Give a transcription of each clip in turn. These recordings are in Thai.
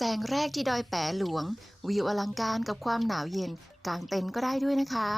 แสงแรกที่ดอยแปหลวง วิวอลังการกับความหนาวเย็นกลางเต็นท์ก็ได้ด้วยนะคะ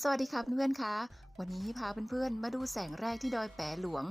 สวัสดีครับเพื่อนๆคะวันนี้พาเพื่อนๆมาดูแสงแรกที่ดอยแปหลวง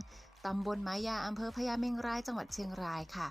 ตำบลไม้ยาอำเภอพญาเมงรายจังหวัดเชียงรายค่ะ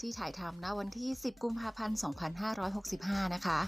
ที่ถ่ายทำณวันที่ 10 กุมภาพันธ์ 2565 นะคะ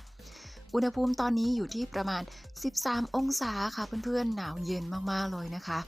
อุณหภูมิตอนนี้อยู่ที่ประมาณ 13 องศาค่ะเพื่อนๆหนาวเย็นมากๆเลยนะคะ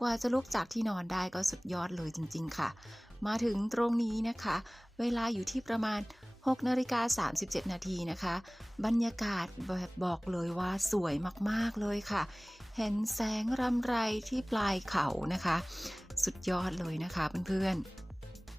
กว่าจะลุกจากที่นอนได้ก็สุดยอดเลยจริง ๆ ค่ะ มาถึงตรงนี้นะคะ เวลาอยู่ที่ประมาณ 6นาฬิกา37 นาทีนะคะ บรรยากาศแบบบอกเลยว่าสวยมากๆเลยค่ะ เห็นแสงรำไรที่ปลายเขานะคะ สุดยอดเลยนะคะเพื่อน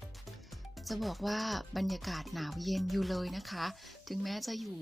ๆจะบอกว่าบรรยากาศหนาวเย็นอยู่เลยนะคะ ถึงแม้จะอยู่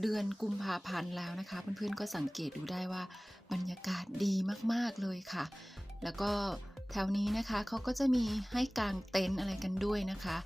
เดือนกุมภาพันธ์แล้วนะคะ เพื่อนๆก็สังเกตดูได้ว่าบรรยากาศดีมากๆเลยค่ะ แล้วก็แถวนี้นะคะเขาก็จะมีให้กางเต็นท์อะไรกันด้วยนะคะ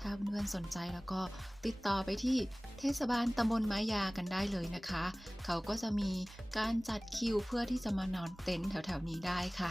ถ้าเพื่อนๆสนใจแล้วก็ติดต่อไปที่เทศบาลตำบลไม้ยากันได้เลยนะคะ เขาก็จะมีการจัดคิวเพื่อที่จะมานอนเต็นท์แถวๆนี้ได้ค่ะ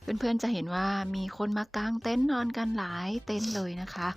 เพื่อนๆจะเห็นว่ามีคนมากางเต็นท์นอนกันหลายเต็นท์เลยนะคะ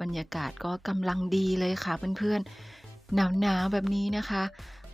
บรรยากาศก็กำลังดีเลยค่ะเพื่อนๆหนาวๆแบบนี้นะคะ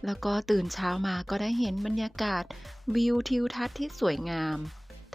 แล้วก็ตื่นเช้ามาก็ได้เห็นบรรยากาศวิวทิวทัศน์ที่สวยงาม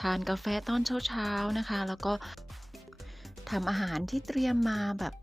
ทานกาแฟตอนเช้าๆนะคะ แล้วก็ทำอาหารที่เตรียมมาแบบ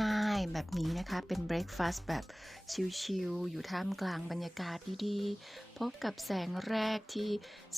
ง่ายๆ แบบนี้นะคะ เป็นเบรคฟาสต์แบบชิลๆ อยู่ท่ามกลางบรรยากาศดีๆ พบกับแสงแรกที่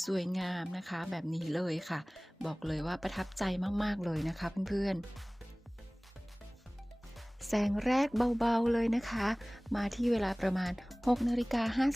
สวยงามนะคะ แบบนี้เลยค่ะ บอกเลยว่าประทับใจมากๆเลยนะคะเพื่อนๆ แสงแรกเบาๆเลยนะคะ มาที่เวลาประมาณ 6นาฬิกา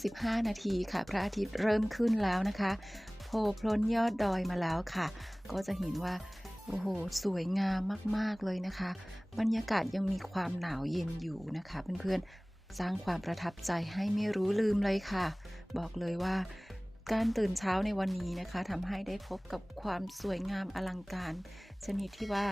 55 นาทีค่ะ พระอาทิตย์เริ่มขึ้นแล้วนะคะโผล่พ้นยอดดอยมาแล้วค่ะ ก็จะเห็นว่าโอ้โห สวยงามมาก ๆ เลยนะคะ บรรยากาศยังมีความหนาวเย็นอยู่นะคะ เพื่อนๆ สร้างความประทับใจให้ไม่รู้ลืมเลยค่ะ บอกเลยว่าการตื่นเช้าในวันนี้นะคะทำให้ได้พบกับความสวยงามอลังการ ชนิดที่ว่า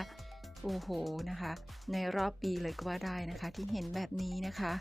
โอ้โหนะคะ ในรอบปีเลยก็ว่าได้นะคะ ที่เห็นแบบนี้นะคะ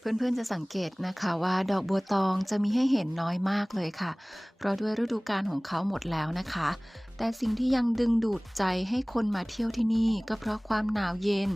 เพื่อนๆจะสังเกตนะคะว่าดอกบัวตองจะมีให้เห็นน้อยมากเลยค่ะ เพราะด้วยฤดูกาลของเขาหมดแล้วนะคะ แต่สิ่งที่ยังดึงดูดใจให้คนมาเที่ยวที่นี่ก็เพราะความหนาวเย็น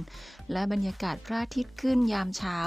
และบรรยากาศพระอาทิตย์ขึ้นยามเช้า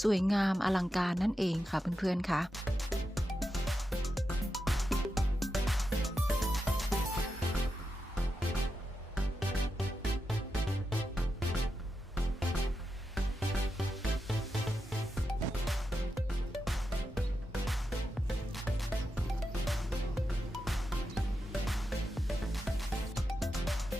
สวยงามอลังการนั่นเองค่ะเพื่อนๆค่ะ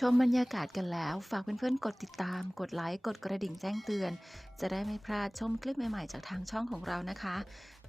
ชมบรรยากาศกันแล้ว ฝากเพื่อนๆ กดติดตาม กดไลค์ กดกระดิ่งแจ้งเตือน จะได้ไม่พลาดชมคลิปใหม่ๆ จากทางช่องของเรานะคะ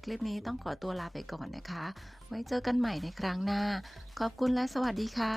คลิปนี้ต้องขอตัวลาไปก่อนนะคะ ไว้เจอกันใหม่ในครั้งหน้า ขอบคุณและสวัสดีค่ะ